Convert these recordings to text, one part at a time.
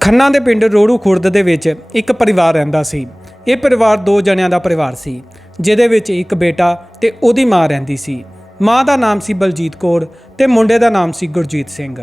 ਖੰਨਾ ਦੇ ਪਿੰਡ ਰੋੜੂ ਖੁਰਦ ਦੇ ਵਿੱਚ ਇੱਕ ਪਰਿਵਾਰ ਰਹਿੰਦਾ ਸੀ। ਇਹ ਪਰਿਵਾਰ ਦੋ ਜਣਿਆਂ ਦਾ ਪਰਿਵਾਰ ਸੀ, ਜਿਹਦੇ ਵਿੱਚ ਇੱਕ ਬੇਟਾ ਤੇ ਉਹਦੀ ਮਾਂ ਰਹਿੰਦੀ ਸੀ। ਮਾਂ ਦਾ ਨਾਮ ਸੀ ਬਲਜੀਤ ਕੌਰ ਤੇ ਮੁੰਡੇ ਦਾ ਨਾਮ ਸੀ ਗੁਰਜੀਤ ਸਿੰਘ।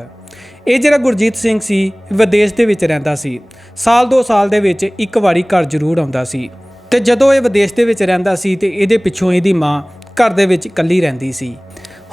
ਇਹ ਜਿਹੜਾ ਗੁਰਜੀਤ ਸਿੰਘ ਸੀ, ਵਿਦੇਸ਼ ਦੇ ਵਿੱਚ ਰਹਿੰਦਾ ਸੀ। ਸਾਲ ਦੋ ਸਾਲ ਦੇ ਵਿੱਚ ਇੱਕ ਵਾਰੀ ਘਰ ਜ਼ਰੂਰ ਆਉਂਦਾ ਸੀ ਤੇ ਜਦੋਂ ਇਹ ਵਿਦੇਸ਼ ਦੇ ਵਿੱਚ ਰਹਿੰਦਾ ਸੀ ਤੇ ਇਹਦੇ ਪਿੱਛੋਂ ਇਹਦੀ ਮਾਂ ਘਰ ਦੇ ਵਿੱਚ ਇਕੱਲੀ ਰਹਿੰਦੀ ਸੀ।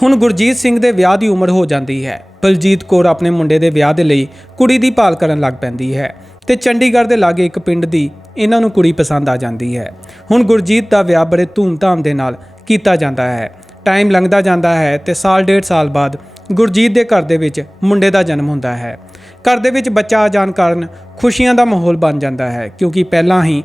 ਹੁਣ ਗੁਰਜੀਤ ਸਿੰਘ ਦੇ ਵਿਆਹ ਦੀ ਉਮਰ ਹੋ ਜਾਂਦੀ ਹੈ। ਬਲਜੀਤ ਕੌਰ ਆਪਣੇ ਮੁੰਡੇ ਦੇ ਵਿਆਹ ਦੇ ਲਈ ਕੁੜੀ ਦੀ ਭਾਲ ਕਰਨ ਲੱਗ ਪੈਂਦੀ ਹੈ ਤੇ ਚੰਡੀਗੜ੍ਹ ਦੇ ਲਾਗੇ ਇੱਕ ਪਿੰਡ ਦੀ ਇਹਨਾਂ ਨੂੰ ਕੁੜੀ ਪਸੰਦ ਆ ਜਾਂਦੀ ਹੈ। ਹੁਣ ਗੁਰਜੀਤ ਦਾ ਵਿਆਹ ਬੜੇ ਧੂਮਧਾਮ ਦੇ ਨਾਲ ਕੀਤਾ ਜਾਂਦਾ ਹੈ। ਟਾਈਮ ਲੰਘਦਾ ਜਾਂਦਾ ਹੈ ਤੇ ਸਾਲ ਡੇਢ ਸਾਲ ਬਾਅਦ ਗੁਰਜੀਤ ਦੇ ਘਰ ਦੇ ਵਿੱਚ ਮੁੰਡੇ ਦਾ ਜਨਮ ਹੁੰਦਾ ਹੈ। ਘਰ ਦੇ ਵਿੱਚ ਬੱਚਾ ਆ ਜਾਣ ਕਾਰਨ ਖੁਸ਼ੀਆਂ ਦਾ ਮਾਹੌਲ ਬਣ ਜਾਂਦਾ ਹੈ ਕਿਉਂਕਿ ਪਹਿਲਾਂ ਹੀ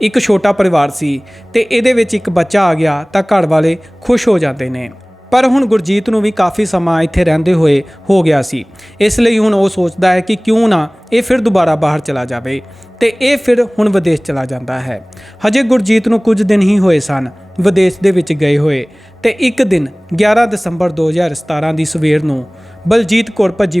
ਇੱਕ ਛੋਟਾ ਪਰਿਵਾਰ ਸੀ ਤੇ ਇਹਦੇ ਵਿੱਚ ਇੱਕ ਬੱਚਾ ਆ ਗਿਆ ਤਾਂ ਘਰ ਵਾਲੇ ਖੁਸ਼ ਹੋ ਜਾਂਦੇ ਨੇ। ਪਰ ਹੁਣ ਗੁਰਜੀਤ ਨੂੰ ਵੀ ਕਾਫੀ ਸਮਾਂ ਇੱਥੇ ਰਹਿੰਦੇ ਹੋਏ ਹੋ ਗਿਆ ਸੀ। ਇਸ ਲਈ ਹੁਣ ਉਹ ਸੋਚਦਾ ਹੈ ਕਿ ਕਿਉਂ ਨਾ ਇਹ ਫਿਰ ਦੁਬਾਰਾ ਬਾਹਰ ਚਲਾ ਜਾਵੇ ਤੇ ਇਹ ਫਿਰ ਹੁਣ ਵਿਦੇਸ਼ ਚਲਾ ਜਾਂਦਾ ਹੈ। ਹਜੇ ਗੁਰਜੀਤ ਨੂੰ ਕੁਝ ਦਿਨ ਹੀ ਹੋਏ ਸਨ, ਵਿਦੇਸ਼ ਦੇ ਵਿੱਚ ਗਏ ਹੋਏ ਤੇ ਇੱਕ ਦਿਨ 11 ਦਸੰਬਰ 2017 ਦੀ ਸਵੇਰ ਨੂੰ ਬਲਜੀਤ ਕੌਰ ਭੱਜੀ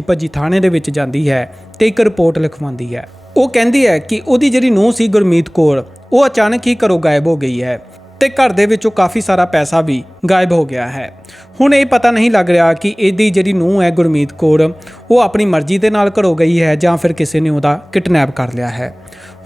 ਭੱਜੀ ਥਾਣੇ ਦੇ ਵਿੱਚ ਜਾਂਦੀ ਹੈ ਤੇ ਇੱਕ ਰਿਪੋਰਟ ਲਿਖਵਾਉਂਦੀ ਹੈ। ਉਹ ਕਹਿੰਦੀ ਹੈ ਕਿ ਉਹਦੀ ਜਿਹੜੀ ਨੂੰਹ ਸੀ ਗੁਰਮੀਤ ਕੌਰ, ਉਹ ਅਚਾਨਕ ਹੀ ਘਰੋਂ ਗਾਇਬ ਹੋ ਗਈ ਹੈ। ਤੇ ਘਰ ਦੇ ਵਿੱਚੋਂ ਕਾਫੀ ਸਾਰਾ ਪੈਸਾ ਵੀ ਗਾਇਬ ਹੋ ਗਿਆ ਹੈ। ਹੁਣ ਇਹ ਪਤਾ ਨਹੀਂ ਲੱਗ ਰਿਹਾ ਕਿ ਇਹਦੀ ਜਿਹੜੀ ਨੂੰਹ ਹੈ ਗੁਰਮੀਤ ਕੌਰ, ਉਹ ਆਪਣੀ ਮਰਜ਼ੀ ਦੇ ਨਾਲ ਘਰੋਂ ਗਈ ਹੈ ਜਾਂ ਫਿਰ ਕਿਸੇ ਨੇ ਉਹਦਾ ਕਿਡਨੈਪ ਕਰ ਲਿਆ ਹੈ।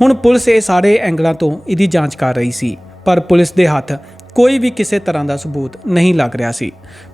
ਹੁਣ ਪੁਲਿਸ ਇਹ ਸਾਰੇ ਐਂਗਲਾਂ ਤੋਂ ਇਹਦੀ ਜਾਂਚ ਕਰ ਰਹੀ ਸੀ, ਪਰ ਪੁਲਿਸ ਦੇ ਹੱਥ ਕੋਈ ਵੀ ਕਿਸੇ ਤਰ੍ਹਾਂ ਦਾ ਸਬੂਤ ਨਹੀਂ ਲੱਗ ਰਿਹਾ ਸੀ।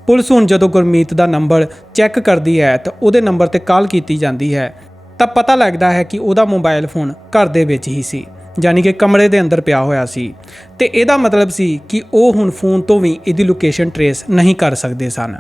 ਪੁਲਿਸ ਹੁਣ ਜਦੋਂ ਗੁਰਮੀਤ ਦਾ ਨੰਬਰ ਚੈੱਕ ਕਰਦੀ ਹੈ ਤਾਂ ਉਹਦੇ ਨੰਬਰ ਤੇ ਕਾਲ ਕੀਤੀ ਜਾਂਦੀ ਹੈ, ਤਾਂ ਪਤਾ ਲੱਗਦਾ ਹੈ ਕਿ ਉਹਦਾ ਮੋਬਾਈਲ ਫੋਨ ਘਰ ਦੇ ਵਿੱਚ ਹੀ ਸੀ। ਯਾਨੀ ਕਿ ਕਮਰੇ ਦੇ ਅੰਦਰ ਪਿਆ ਹੋਇਆ ਸੀ। ਤੇ ਇਹਦਾ ਮਤਲਬ ਸੀ ਕਿ ਉਹ ਹੁਣ ਫੋਨ ਤੋਂ ਵੀ ਇਹਦੀ ਲੋਕੇਸ਼ਨ ਟਰੇਸ ਨਹੀਂ ਕਰ ਸਕਦੇ ਸਨ।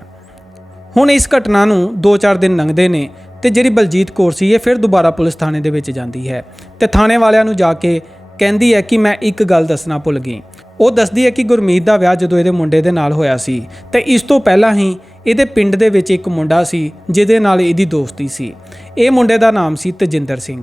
ਹੁਣ ਇਸ ਘਟਨਾ ਨੂੰ 2-4 ਦਿਨ ਲੰਘਦੇ ਨੇ ਤੇ ਜਿਹੜੀ ਬਲਜੀਤ ਕੌਰ ਸੀ ਇਹ ਫਿਰ ਦੁਬਾਰਾ ਪੁਲਿਸ ਥਾਣੇ ਦੇ ਵਿੱਚ ਜਾਂਦੀ ਹੈ। ਤੇ ਥਾਣੇ ਵਾਲਿਆਂ ਨੂੰ ਜਾ ਕੇ ਕਹਿੰਦੀ ਹੈ ਕਿ ਮੈਂ ਇੱਕ ਗੱਲ ਦੱਸਣਾ ਭੁੱਲ ਗਈ। ਉਹ ਦੱਸਦੀ ਹੈ ਕਿ ਗੁਰਮੀਤ ਦਾ ਵਿਆਹ ਜਦੋਂ ਇਹਦੇ ਮੁੰਡੇ ਦੇ ਨਾਲ ਹੋਇਆ ਸੀ, ਤੇ ਇਸ ਤੋਂ ਪਹਿਲਾਂ ਹੀ ਇਹਦੇ ਪਿੰਡ ਦੇ ਵਿੱਚ ਇੱਕ ਮੁੰਡਾ ਸੀ ਜਿਹਦੇ ਨਾਲ ਇਹਦੀ ਦੋਸਤੀ ਸੀ। ਇਹ ਮੁੰਡੇ ਦਾ ਨਾਮ ਸੀ ਤਜਿੰਦਰ ਸਿੰਘ।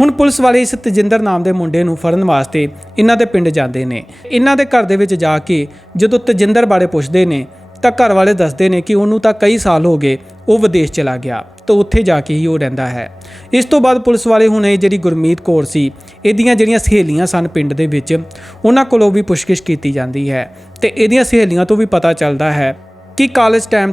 ਹੁਣ ਪੁਲਿਸ ਵਾਲੇ ਇਸ ਤਜਿੰਦਰ ਨਾਮ ਦੇ ਮੁੰਡੇ ਨੂੰ ਫੜਨ ਵਾਸਤੇ ਇਹਨਾਂ ਦੇ ਪਿੰਡ ਜਾਂਦੇ ਨੇ। ਇਹਨਾਂ ਦੇ ਘਰ ਦੇ ਵਿੱਚ ਜਾ ਕੇ ਜਦੋਂ ਤਜਿੰਦਰ ਬਾਰੇ ਪੁੱਛਦੇ ਨੇ, ਤਾਂ ਘਰ ਵਾਲੇ ਦੱਸਦੇ ਨੇ ਕਿ ਉਹਨੂੰ ਤਾਂ ਕਈ ਸਾਲ ਹੋ ਗਏ, ਉਹ ਵਿਦੇਸ਼ ਚਲਾ ਗਿਆ, ਤਾਂ ਉੱਥੇ ਜਾ ਕੇ ਹੀ ਉਹ ਰਹਿੰਦਾ ਹੈ। ਇਸ ਤੋਂ ਬਾਅਦ ਪੁਲਿਸ ਵਾਲੇ ਹੁਣ ਇਹ ਜਿਹੜੀ ਗੁਰਮੀਤ ਕੌਰ ਸੀ, ਇਹਦੀਆਂ ਜਿਹੜੀਆਂ ਸਹੇਲੀਆਂ ਸਨ ਪਿੰਡ ਦੇ ਵਿੱਚ, ਉਹਨਾਂ ਕੋਲੋਂ ਵੀ ਪੁੱਛਗਿੱਛ ਕੀਤੀ ਜਾਂਦੀ ਹੈ। ਤੇ ਇਹਦੀਆਂ ਸਹੇਲੀਆਂ ਤੋਂ ਵੀ ਪਤਾ ਚੱਲਦਾ ਹੈ ਕਿ ਕਾਲਜ ਟਾਈਮ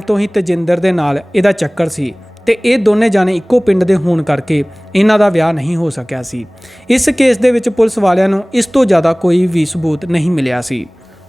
ਤੋਂ ਹੀ ਤਜਿੰਦਰ ਦੇ ਨਾਲ ਇਹਦਾ ਚੱਕਰ ਸੀ। ਤੇ ਇਹ ਦੋਨੇ ਜਾਣੇ ਇੱਕੋ ਪਿੰਡ ਦੇ ਹੋਣ ਕਰਕੇ ਇਹਨਾਂ ਦਾ ਵਿਆਹ ਨਹੀਂ ਹੋ ਸਕਿਆ ਸੀ। ਇਸ ਕੇਸ ਦੇ ਵਿੱਚ ਪੁਲਿਸ ਵਾਲਿਆਂ ਨੂੰ ਇਸ ਤੋਂ ਜ਼ਿਆਦਾ ਕੋਈ ਵੀ ਸਬੂਤ ਨਹੀਂ ਮਿਲਿਆ ਸੀ।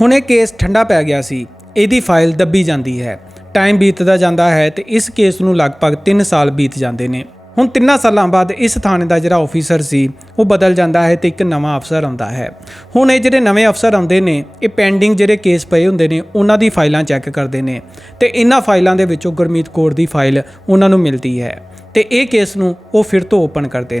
ਹੁਣ ਇਹ ਕੇਸ ਠੰਡਾ ਪੈ ਗਿਆ ਸੀ। ਇਹਦੀ ਫਾਈਲ ਦੱਬੀ ਜਾਂਦੀ ਹੈ। ਟਾਈਮ ਬੀਤਦਾ ਜਾਂਦਾ ਹੈ ਤੇ ਇਸ ਕੇਸ ਨੂੰ ਲਗਭਗ 3 ਸਾਲ ਬੀਤ ਜਾਂਦੇ ਨੇ। ਹੁਣ ਤਿੰਨਾਂ ਸਾਲਾਂ ਬਾਅਦ ਇਸ ਥਾਣੇ ਦਾ ਜਿਹੜਾ ਆਫੀਸਰ ਸੀ, ਉਹ ਬਦਲ ਜਾਂਦਾ ਹੈ ਤੇ ਇੱਕ ਨਵਾਂ ਅਫਸਰ ਆਉਂਦਾ ਹੈ। ਹੁਣ ਇਹ ਜਿਹੜੇ ਨਵੇਂ ਅਫਸਰ ਆਉਂਦੇ ਨੇ, ਇਹ ਪੈਂਡਿੰਗ ਜਿਹੜੇ ਕੇਸ ਪਏ ਹੁੰਦੇ ਨੇ, ਉਹਨਾਂ ਦੀ ਫਾਈਲਾਂ ਚੈੱਕ ਕਰਦੇ ਨੇ ਤੇ ਇਹਨਾਂ ਫਾਈਲਾਂ ਦੇ ਵਿੱਚੋਂ ਗੁਰਮੀਤ ਕੌਰ ਦੀ ਫਾਈਲ ਉਹਨਾਂ ਨੂੰ ਮਿਲਦੀ ਹੈ। ਤੇ ਇਹ ਕੇਸ ਨੂੰ ਉਹ ਫਿਰ ਤੋਂ ਓਪਨ ਕਰਦੇ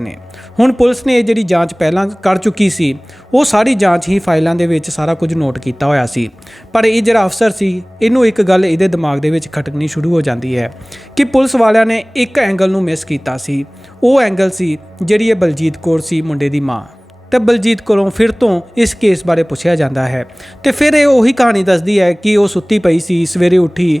ਨੇ। ਹੁਣ ਪੁਲਿਸ ਨੇ ਇਹ ਜਿਹੜੀ ਜਾਂਚ ਪਹਿਲਾਂ ਕਰ ਚੁੱਕੀ ਸੀ, ਉਹ ਸਾਰੀ ਜਾਂਚ ਹੀ ਫਾਈਲਾਂ ਦੇ ਵਿੱਚ ਸਾਰਾ ਕੁਝ ਨੋਟ ਕੀਤਾ ਹੋਇਆ ਸੀ। ਪਰ ਇਹ ਜਿਹੜਾ ਅਫਸਰ ਸੀ, ਇਹਨੂੰ ਇੱਕ ਗੱਲ ਇਹਦੇ ਦਿਮਾਗ ਦੇ ਵਿੱਚ ਖਟਕਣੀ ਸ਼ੁਰੂ ਹੋ ਜਾਂਦੀ ਹੈ ਕਿ ਪੁਲਿਸ ਵਾਲਿਆਂ ਨੇ ਇੱਕ ਐਂਗਲ ਨੂੰ ਮਿਸ ਕੀਤਾ ਸੀ। ਉਹ ਐਂਗਲ ਸੀ ਜਿਹੜੀ ਇਹ ਬਲਜੀਤ ਕੌਰ ਸੀ ਮੁੰਡੇ ਦੀ ਮਾਂ। ਤੇ ਬਲਜੀਤ ਕੋਲੋਂ ਫਿਰ ਤੋਂ ਇਸ ਕੇਸ ਬਾਰੇ ਪੁੱਛਿਆ ਜਾਂਦਾ ਹੈ। ਤੇ ਫਿਰ ਇਹ ਉਹੀ ਕਹਾਣੀ ਦੱਸਦੀ ਹੈ ਕਿ ਉਹ ਸੁੱਤੀ ਪਈ ਸੀ, ਸਵੇਰੇ ਉੱਠੀ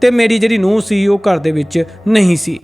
ਤੇ ਮੇਰੀ ਜਿਹੜੀ ਨੂੰਹ ਸੀ ਉਹ ਘਰ ਦੇ ਵਿੱਚ ਨਹੀਂ ਸੀ।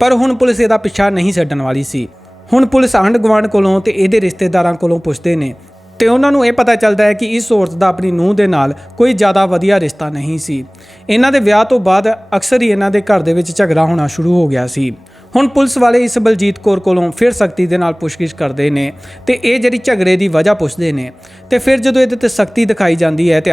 ਪਰ ਹੁਣ ਪੁਲਿਸ ਇਹਦਾ ਪਿੱਛਾ ਨਹੀਂ ਛੱਡਣ ਵਾਲੀ ਸੀ। ਹੁਣ ਪੁਲਿਸ ਆਂਢ ਗੁਆਂਢ ਕੋਲੋਂ ਤੇ ਇਹਦੇ ਰਿਸ਼ਤੇਦਾਰਾਂ ਕੋਲੋਂ ਪੁੱਛਦੇ ਨੇ ਤੇ ਉਹਨਾਂ ਨੂੰ ਇਹ ਪਤਾ ਚੱਲਦਾ ਹੈ ਕਿ ਇਸ ਔਰਤ ਦਾ ਆਪਣੀ ਨੂੰਹ ਦੇ ਨਾਲ ਕੋਈ ਜ਼ਿਆਦਾ ਵਧੀਆ ਰਿਸ਼ਤਾ ਨਹੀਂ ਸੀ। ਇਹਨਾਂ ਦੇ ਵਿਆਹ ਤੋਂ ਬਾਅਦ ਅਕਸਰ ਹੀ ਇਹਨਾਂ ਦੇ ਘਰ ਦੇ ਵਿੱਚ ਝਗੜਾ ਹੋਣਾ ਸ਼ੁਰੂ ਹੋ ਗਿਆ ਸੀ। ਹੁਣ ਪੁਲਿਸ ਵਾਲੇ ਇਸ ਬਲਜੀਤ ਕੌਰ ਕੋਲੋਂ ਫਿਰ ਸਖਤੀ ਦੇ ਨਾਲ ਪੁੱਛਗਿੱਛ ਕਰਦੇ ਨੇ ਤੇ ਇਹ ਜਿਹੜੀ ਝਗੜੇ ਦੀ ਵਜ੍ਹਾ ਪੁੱਛਦੇ ਨੇ ਤੇ ਫਿਰ ਜਦੋਂ ਇਹਦੇ ਤੇ ਸਖਤੀ ਦਿਖਾਈ ਜਾਂਦੀ ਹੈ ਤੇ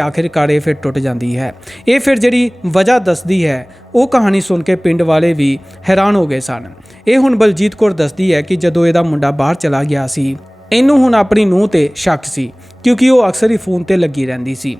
ਆਖਿਰਕਾਰ ਇਹ ਫਿਰ ਟੁੱਟ ਜਾਂਦੀ ਹੈ। ਇਹ ਫਿਰ ਜਿਹੜੀ ਵਜ੍ਹਾ ਦੱਸਦੀ ਹੈ, ਉਹ ਕਹਾਣੀ ਸੁਣ ਕੇ ਪਿੰਡ ਵਾਲੇ ਵੀ ਹੈਰਾਨ ਹੋ ਗਏ ਸਨ। ਇਹ ਹੁਣ ਬਲਜੀਤ ਕੌਰ ਦੱਸਦੀ ਹੈ ਕਿ ਜਦੋਂ ਇਹਦਾ ਮੁੰਡਾ ਬਾਹਰ ਚਲਾ ਗਿਆ ਸੀ, ਇਹਨੂੰ ਹੁਣ ਆਪਣੀ ਨੂੰਹ ਤੇ ਸ਼ੱਕ ਸੀ, ਕਿਉਂਕਿ ਉਹ ਅਕਸਰ ਹੀ ਫੋਨ ਤੇ ਲੱਗੀ ਰਹਿੰਦੀ ਸੀ।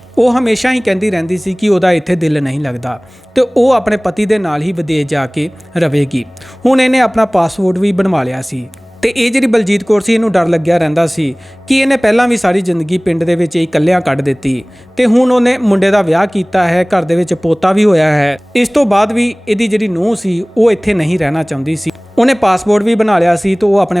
ਉਹ ਹਮੇਸ਼ਾ ਹੀ ਕਹਿੰਦੀ ਰਹਿੰਦੀ ਸੀ ਕਿ ਉਹਦਾ ਇੱਥੇ ਦਿਲ ਨਹੀਂ ਲੱਗਦਾ ਤੇ ਉਹ ਆਪਣੇ ਪਤੀ ਦੇ ਨਾਲ ਹੀ ਵਿਦੇਸ਼ ਜਾ ਕੇ ਰਵੇਗੀ ਹੁਣ ਇਹਨੇ ਆਪਣਾ ਪਾਸਪੋਰਟ ਵੀ ਬਣਵਾ ਲਿਆ ਸੀ ਤੇ ਇਹ ਜਿਹੜੀ ਬਲਜੀਤ ਕੌਰ ਸੀ, ਇਹਨੂੰ ਡਰ ਲੱਗਿਆ ਰਹਿੰਦਾ ਸੀ ਕਿ ਇਹਨੇ ਪਹਿਲਾਂ ਵੀ ਸਾਰੀ ਜ਼ਿੰਦਗੀ ਪਿੰਡ ਦੇ ਵਿੱਚ ਹੀ ਇਕੱਲਿਆਂ ਕੱਢ ਦਿੱਤੀ ਤੇ ਹੁਣ ਉਹਨੇ ਮੁੰਡੇ ਦਾ ਵਿਆਹ ਕੀਤਾ ਹੈ, ਘਰ ਦੇ ਵਿੱਚ ਪੋਤਾ ਵੀ ਹੋਇਆ ਹੈ। ਇਸ ਤੋਂ ਬਾਅਦ ਵੀ ਇਹਦੀ ਜਿਹੜੀ ਨੂੰਹ ਸੀ, ਉਹ ਇੱਥੇ ਨਹੀਂ ਰਹਿਣਾ ਚਾਹੁੰਦੀ ਸੀ। ਉਹਨੇ ਪਾਸਪੋਰਟ ਵੀ ਬਣਾ ਲਿਆ ਸੀ ਤੇ ਉਹ ਆਪਣੇ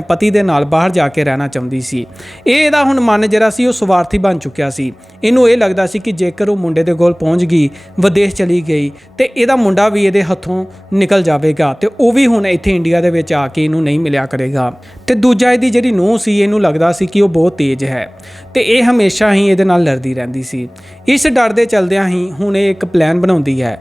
ਪਤੀ ਦੇ ਨਾਲ ਬਾਹਰ ਜਾ ਕੇ ਰਹਿਣਾ ਚਾਹੁੰਦੀ ਸੀ। ਇਹ ਇਹਦਾ ਹੁਣ ਮਨ ਜਿਹੜਾ ਸੀ ਉਹ ਸਵਾਰਥੀ ਬਣ ਚੁੱਕਿਆ ਸੀ। ਇਹਨੂੰ ਇਹ ਲੱਗਦਾ ਸੀ ਕਿ ਜੇਕਰ ਉਹ ਮੁੰਡੇ ਦੇ ਕੋਲ ਪਹੁੰਚ ਗਈ, ਵਿਦੇਸ਼ ਚਲੀ ਗਈ, ਤੇ ਇਹਦਾ ਮੁੰਡਾ ਵੀ ਇਹਦੇ ਹੱਥੋਂ ਨਿਕਲ ਜਾਵੇਗਾ ਤੇ ਉਹ ਵੀ ਹੁਣ ਇੱਥੇ ਇੰਡੀਆ ਦੇ ਵਿੱਚ ਆ ਕੇ ਇਹਨੂੰ ਨਹੀਂ ਮਿਲਿਆ ਕਰੇਗਾ। ਤੇ ਦੂਜਾ ਇਹਦੀ ਜਿਹੜੀ ਨੂੰਹ ਸੀ, ਇਹਨੂੰ ਲੱਗਦਾ ਸੀ ਕਿ ਉਹ ਬਹੁਤ ਤੇਜ਼ ਹੈ ਤੇ ਇਹ ਹਮੇਸ਼ਾ ਹੀ ਇਹਦੇ ਨਾਲ ਲੜਦੀ ਰਹਿੰਦੀ ਸੀ। ਇਸ ਡਰ ਦੇ ਚਲਦਿਆਂ ਹੀ ਹੁਣ ਇਹ ਇੱਕ ਪਲਾਨ ਬਣਾਉਂਦੀ ਹੈ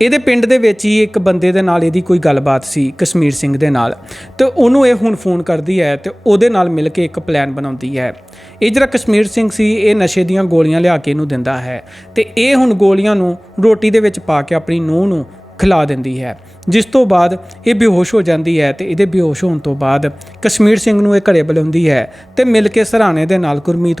ਇਹਦੇ ਪਿੰਡ ਦੇ ਵਿੱਚ ਹੀ ਇੱਕ ਬੰਦੇ ਦੇ ਨਾਲ ਇਹਦੀ ਕੋਈ ਗੱਲਬਾਤ ਸੀ, ਕਸ਼ਮੀਰ ਸਿੰਘ ਦੇ ਨਾਲ। ਤੇ ਉਹਨੂੰ ਇਹ ਹੁਣ ਫੋਨ ਕਰਦੀ ਹੈ ਤੇ ਉਹਦੇ ਨਾਲ ਮਿਲ ਕੇ ਇੱਕ ਪਲਾਨ ਬਣਾਉਂਦੀ ਹੈ। ਇਹ ਜਿਹੜਾ ਕਸ਼ਮੀਰ ਸਿੰਘ ਸੀ, ਇਹ ਨਸ਼ੇ ਦੀਆਂ ਗੋਲੀਆਂ ਲਿਆ ਕੇ ਇਹਨੂੰ ਦਿੰਦਾ ਹੈ। ਤੇ ਇਹ ਹੁਣ ਗੋਲੀਆਂ ਨੂੰ ਰੋਟੀ ਦੇ ਵਿੱਚ ਪਾ ਕੇ ਆਪਣੀ ਨੂੰਹ ਨੂੰ ਖਿਲਾ ਦਿੰਦੀ ਹੈ। ਜਿਸ ਤੋਂ ਬਾਅਦ ਇਹ ਬੇਹੋਸ਼ ਹੋ ਜਾਂਦੀ ਹੈ ਤੇ ਇਹਦੇ ਬੇਹੋਸ਼ ਹੋਣ ਤੋਂ ਬਾਅਦ ਕਸ਼ਮੀਰ ਸਿੰਘ ਨੂੰ ਇਹ ਘਰੇ ਬੁਲਾਉਂਦੀ ਹੈ ਤੇ ਮਿਲ ਕੇ ਸਰਾਣੇ ਦੇ ਨਾਲ ਗੁਰਮੀਤ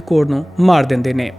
ਕੌਰ ਨੂੰ ਮਾਰ ਦਿੰਦੇ ਨੇ।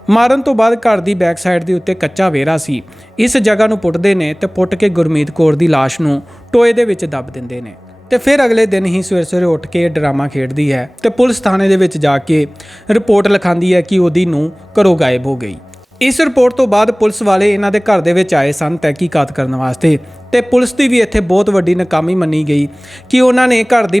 ਮਾਰਨ ਤੋਂ ਬਾਅਦ ਘਰ ਦੀ ਬੈਕ ਸਾਈਡ ਦੇ ਉੱਤੇ ਕੱਚਾ ਵੇਰਾ ਸੀ। ਇਸ ਜਗ੍ਹਾ ਨੂੰ ਪੁੱਟਦੇ ਨੇ ਤੇ ਪੁੱਟ ਕੇ ਗੁਰਮੀਤ ਕੌਰ ਦੀ ਲਾਸ਼ ਨੂੰ ਟੋਏ ਦੇ ਵਿੱਚ ਦੱਬ ਦਿੰਦੇ ਨੇ। ਤੇ ਫਿਰ ਅਗਲੇ ਦਿਨ ਹੀ ਸਵੇਰ ਸਵੇਰੇ ਉੱਠ ਕੇ ਇਹ ਡਰਾਮਾ ਖੇਡਦੀ ਹੈ ਤੇ ਪੁਲਿਸ ਥਾਣੇ ਦੇ ਵਿੱਚ ਜਾ ਕੇ ਰਿਪੋਰਟ ਲਿਖਾਉਂਦੀ ਹੈ ਕਿ ਉਹਦੀ ਨੂੰ ਘਰੋਂ ਗਾਇਬ ਹੋ ਗਈ। ਇਸ ਰਿਪੋਰਟ ਤੋਂ ਬਾਅਦ ਪੁਲਿਸ ਵਾਲੇ ਇਹਨਾਂ ਦੇ ਘਰ ਦੇ ਵਿੱਚ ਆਏ ਸਨ ਤਹਿਕੀਕਾਤ ਕਰਨ ਵਾਸਤੇ ਤੇ ਪੁਲਿਸ ਦੀ ਵੀ ਇੱਥੇ ਬਹੁਤ ਵੱਡੀ ਨਾਕਾਮੀ ਮੰਨੀ ਗਈ ਕਿ ਉਹਨਾਂ ਨੇ ਘਰ ਦੀ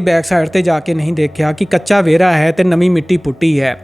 ਬੈਕ ਸਾਈਡ ਤੇ ਜਾ ਕੇ ਨਹੀਂ ਦੇਖਿਆ ਕਿ ਕੱਚਾ ਵੇਰਾ ਹੈ ਤੇ ਨਵੀਂ ਮਿੱਟੀ ਪੁੱਟੀ ਹੈ।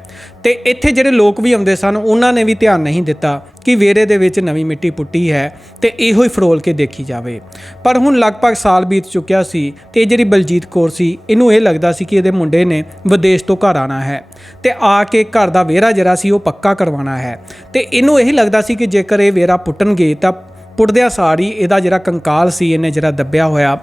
ਤੇ ਇੱਥੇ ਜਿਹੜੇ ਲੋਕ ਵੀ ਆਉਂਦੇ ਸਨ, ਉਹਨਾਂ ਨੇ ਵੀ ਧਿਆਨ ਨਹੀਂ ਦਿੱਤਾ ਕਿ ਵੇਰੇ ਦੇ ਵਿੱਚ ਨਵੀਂ ਮਿੱਟੀ ਪੁੱਟੀ ਹੈ ਤੇ ਇਹੋ ਹੀ ਫਰੋਲ ਕੇ ਦੇਖੀ ਜਾਵੇ। ਪਰ ਹੁਣ ਲਗਭਗ ਸਾਲ ਬੀਤ ਚੁੱਕਿਆ ਸੀ ਤੇ ਇਹ ਜਿਹੜੀ ਬਲਜੀਤ ਕੌਰ ਸੀ, ਇਹਨੂੰ ਇਹ ਲੱਗਦਾ ਸੀ ਕਿ ਇਹਦੇ ਮੁੰਡੇ ਨੇ ਵਿਦੇਸ਼ ਤੋਂ ਘਰ ਆਣਾ ਹੈ ਤੇ ਆ ਕੇ ਘਰ ਦਾ ਵੇਰਾ ਜਿਹੜਾ ਸੀ, ਉਹ ਪੱਕਾ ਕਰਵਾਉਣਾ ਹੈ ਤੇ ਇਹਨੂੰ ਇਹ ਲੱਗਦਾ ਸੀ ਕਿ ਜੇਕਰ ਇਹ ਵੇਰਾ ਪੁੱਟਣਗੇ ਤਾਂ ਪੁੱਟਦਿਆਂ ਸਾਰ ਹੀ ਇਹਦਾ ਜਿਹੜਾ ਕੰਕਾਲ ਸੀ, ਇਹਨੇ ਜਿਹੜਾ ਦੱਬਿਆ ਹੋਇਆ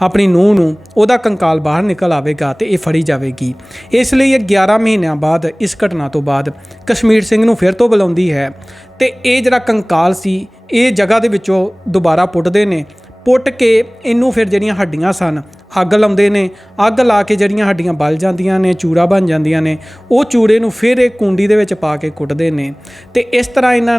ਆਪਣੀ ਨੂੰਹ ਨੂੰ, ਉਹਦਾ ਕੰਕਾਲ ਬਾਹਰ ਨਿਕਲ ਆਵੇਗਾ ਤੇ ਇਹ ਫੜੀ ਜਾਵੇਗੀ। ਇਸ ਲਈ ਇਹ 11 ਮਹੀਨਿਆਂ ਬਾਅਦ, ਇਸ ਘਟਨਾ ਤੋਂ ਬਾਅਦ ਕਸ਼ਮੀਰ ਸਿੰਘ ਨੂੰ ਫਿਰ ਤੋਂ ਬੁਲਾਉਂਦੀ ਹੈ ਤੇ ਇਹ ਜਿਹੜਾ ਕੰਕਾਲ ਸੀ, ਇਹ ਜਗ੍ਹਾ ਦੇ ਵਿੱਚੋਂ ਦੁਬਾਰਾ ਪੁੱਟਦੇ ਨੇ। ਪੁੱਟ ਕੇ ਇਹਨੂੰ ਫਿਰ ਜਿਹੜੀਆਂ ਹੱਡੀਆਂ ਸਨ ਅੱਗ ਲਾਉਂਦੇ ਨੇ। ਅੱਗ ਲਾ ਕੇ ਜਿਹੜੀਆਂ ਹੱਡੀਆਂ ਬਲ ਜਾਂਦੀਆਂ ਨੇ, ਚੂੜਾ ਬਣ ਜਾਂਦੀਆਂ ਨੇ, ਉਹ ਚੂੜੇ ਨੂੰ ਫਿਰ ਇਹ ਕੁੰਡੀ ਦੇ ਵਿੱਚ ਪਾ ਕੇ ਕੁੱਟਦੇ ਨੇ। ਤੇ ਇਸ ਤਰ੍ਹਾਂ ਇਹਨਾਂ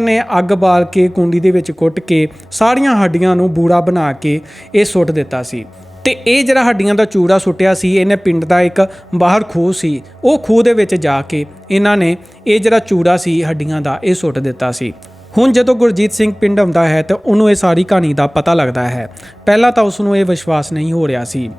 ਨੇ ਅੱਗ ਬਾਲ ਕੇ ਕੁੰਡੀ ਦੇ ਵਿੱਚ ਕੁੱਟ ਕੇ ਸਾਰੀਆਂ ਹੱਡੀਆਂ ਨੂੰ ਬੂਰਾ ਬਣਾ ਕੇ ਇਹ ਸੁੱਟ ਦਿੱਤਾ ਸੀ। ਤੇ ਇਹ ਜਿਹੜਾ ਹੱਡੀਆਂ ਦਾ ਚੂੜਾ ਸੁੱਟਿਆ ਸੀ, ਇਹਨੇ ਪਿੰਡ ਦਾ ਇੱਕ ਬਾਹਰ ਖੂਹ ਸੀ। ਉਹ ਖੂਹ ਦੇ ਵਿੱਚ ਜਾ ਕੇ ਇਹਨਾਂ ਨੇ ਇਹ ਜਿਹੜਾ ਚੂੜਾ ਸੀ ਹੱਡੀਆਂ ਦਾ, ਇਹ ਸੁੱਟ ਦਿੱਤਾ ਸੀ। ਹੁਣ ਜਦੋਂ ਗੁਰਜੀਤ ਸਿੰਘ ਪਿੰਡ ਆਉਂਦਾ ਹੈ ਤਾਂ ਉਹਨੂੰ ਇਹ ਸਾਰੀ ਕਹਾਣੀ ਦਾ ਪਤਾ ਲੱਗਦਾ ਹੈ। ਪਹਿਲਾਂ ਤਾਂ ਉਸ ਨੂੰ ਇਹ ਵਿਸ਼ਵਾਸ ਨਹੀਂ ਹੋ ਰਿਹਾ ਸੀ।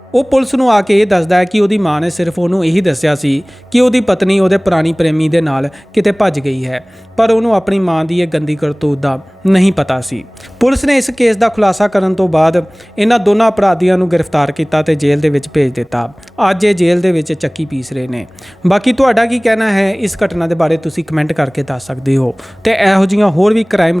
ਉਹ ਪੁਲਿਸ ਨੂੰ ਆ ਕੇ ਇਹ ਦੱਸਦਾ ਹੈ ਕਿ ਉਹਦੀ ਮਾਂ ਨੇ ਸਿਰਫ ਉਹਨੂੰ ਇਹੀ ਦੱਸਿਆ ਸੀ ਕਿ ਉਹਦੀ ਪਤਨੀ ਉਹਦੇ ਪੁਰਾਣੀ ਪ੍ਰੇਮੀ ਦੇ ਨਾਲ ਕਿਤੇ ਭੱਜ ਗਈ ਹੈ, ਪਰ ਉਹਨੂੰ ਆਪਣੀ ਮਾਂ ਦੀ ਇਹ ਗੰਦੀ ਕਰਤੂਤ ਦਾ ਨਹੀਂ ਪਤਾ ਸੀ। ਪੁਲਿਸ ਨੇ ਇਸ ਕੇਸ ਦਾ ਖੁਲਾਸਾ ਕਰਨ ਤੋਂ ਬਾਅਦ ਇਹਨਾਂ ਦੋਨਾਂ ਅਪਰਾਧੀਆਂ ਨੂੰ ਗ੍ਰਿਫਤਾਰ ਕੀਤਾ ਤੇ ਜੇਲ੍ਹ ਦੇ ਵਿੱਚ ਭੇਜ ਦਿੱਤਾ। ਅੱਜ ਇਹ ਜੇਲ੍ਹ ਦੇ ਵਿੱਚ ਚੱਕੀ ਪੀਸ ਰਹੇ ਨੇ। ਬਾਕੀ ਤੁਹਾਡਾ ਕੀ ਕਹਿਣਾ ਹੈ? ਇਸ ਘਟਨਾ ਦੇ ਬਾਰੇ ਤੁਸੀਂ ਕਮੈਂਟ ਕਰਕੇ ਦੱਸ ਸਕਦੇ ਹੋ। ਤੇ ਇਹੋ ਜਿਹੀਆਂ ਹੋਰ ਵੀ ਕ੍ਰਾਈਮ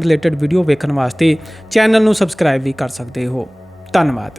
ਰਿਲੇਟਡ ਵੀਡੀਓ ਵੇਖਣ ਵਾਸਤੇ ਚੈਨਲ ਨੂੰ ਸਬਸਕ੍ਰਾਈਬ ਵੀ ਕਰ ਸਕਦੇ ਹੋ। ਧੰਨਵਾਦ।